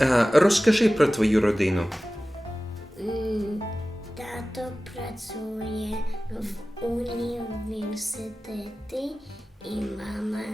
Е, розкажи про твою родину. Тато працює в університеті, і мама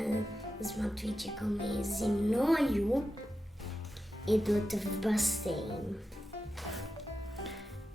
з Матвійчиком і зі мною ідуть в басейн.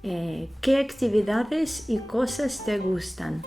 Eh, ¿Qué actividades y cosas te gustan?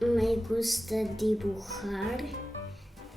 Me gusta dibujar.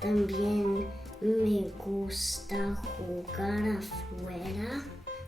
También me gusta jugar afuera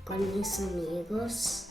con mis amigos.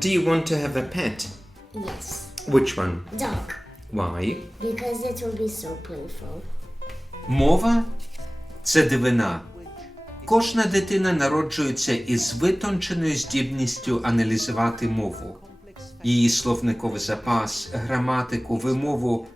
Do you want to have a pet? Yes, Which one? dog. Why? Because it will be so playful. Мова це дивина. Кожна дитина народжується із витонченою здібністю аналізувати мову, її словниковий запас, граматику, вимову,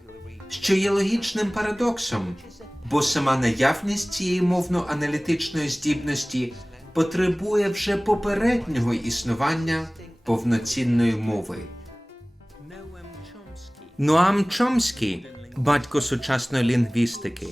що є логічним парадоксом, бо сама наявність цієї мовно-аналітичної здібності потребує вже попереднього існування повноцінної мови. Ноам Чомський, батько сучасної лінгвістики,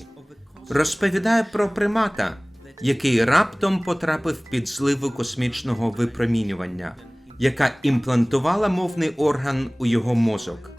розповідає про примата, який раптом потрапив під зливу космічного випромінювання, яка імплантувала мовний орган у його мозок.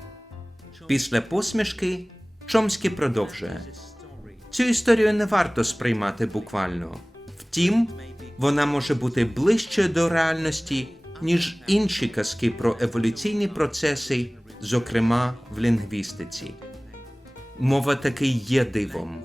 Після посмішки Чомський продовжує. Цю історію не варто сприймати буквально. Втім, вона може бути ближчою до реальності, ніж інші казки про еволюційні процеси, зокрема в лінгвістиці. Мова таки є дивом.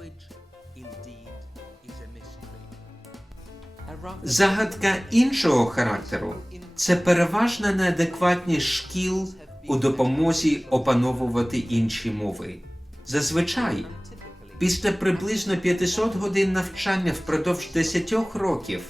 Загадка іншого характеру це переважна неадекватність шкіл у допомозі опановувати інші мови. Зазвичай, після приблизно 500 годин навчання впродовж 10 років,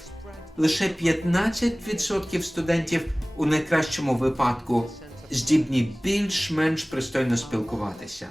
лише 15% студентів у найкращому випадку здібні більш-менш пристойно спілкуватися.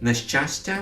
На щастя,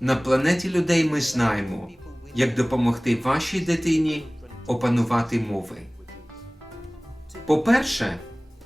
на планеті людей ми знаємо, як допомогти вашій дитині опанувати мови. По-перше,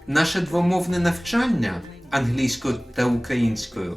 наше двомовне навчання англійською та українською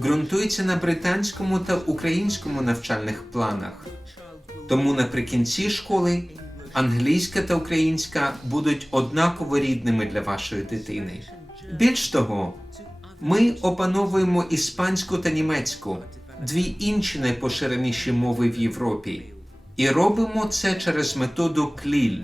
ґрунтується на британському та українському навчальних планах. Тому наприкінці школи англійська та українська будуть однаково рідними для вашої дитини. Більш того, ми опановуємо іспанську та німецьку, дві інші найпоширеніші мови в Європі, і робимо це через методу КЛІЛ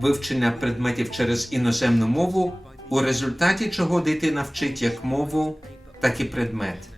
вивчення предметів через іноземну мову, у результаті чого дитина вчить як мову, так і предмет.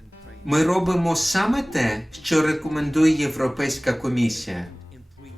Ми робимо саме те, що рекомендує Європейська комісія.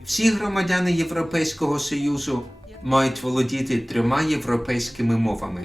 Всі громадяни Європейського Союзу мають володіти трьома європейськими мовами.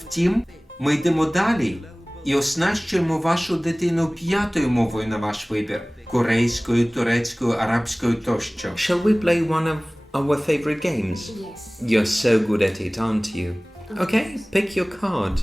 Втім, ми йдемо далі і оснащуємо вашу дитину п'ятою мовою на ваш вибір корейською, турецькою, арабською тощо. Shall we play one of our favorite games? Yes. You're so good at it, aren't you? Okay, pick your card.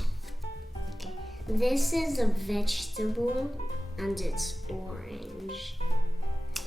This is a vegetable and it's orange.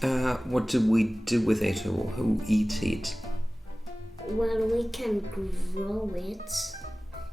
Uh, what do we do with it or who eats it? Well, we can grow it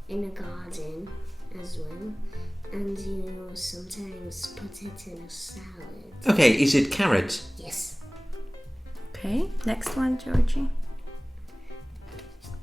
in a garden as well. And you sometimes put it in a salad. Okay, is it carrot? Yes. Okay, next one, Georgie.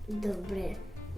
Добре.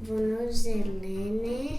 Воно зелене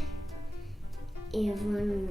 і воно,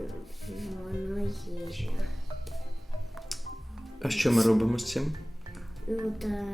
воно їжа. А що ми робимо з цим? Ну та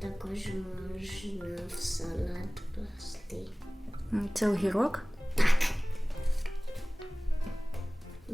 також можна в салат класти. М, Це огірок.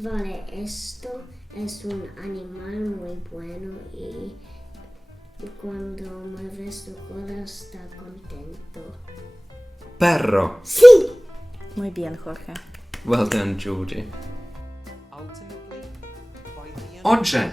Vale, esto es un animal muy bueno y cuando mueves tu cola está contento. Perro. Sí. Muy bien, Jorge. Well done, Georgie. Отже,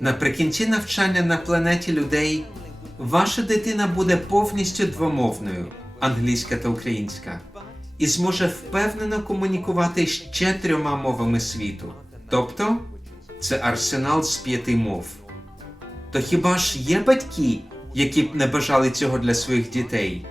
наприкінці навчання на планеті людей ваша дитина буде повністю двомовною англійська та українська, і зможе впевнено комунікувати ще трьома мовами світу. Тобто, це арсенал з п'яти мов то хіба ж є батьки, які б не бажали цього для своїх дітей?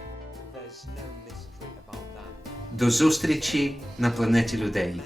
До зустрічі на планеті людей.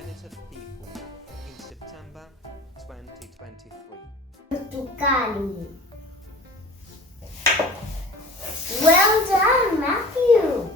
Well done, Matthew.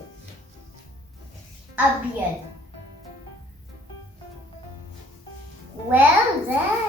Обед. Well done.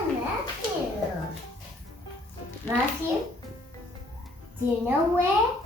Matthew, do you know where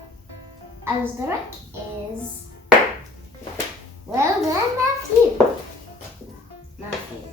Azdark is? Well done, Matthew. Matthew.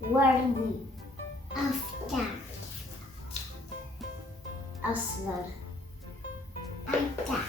Worthy after Aslar Aita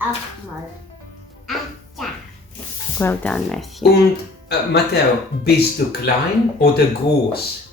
Ahmad. Well done, Matthew. Und, äh, Matteo, bist du klein oder groß?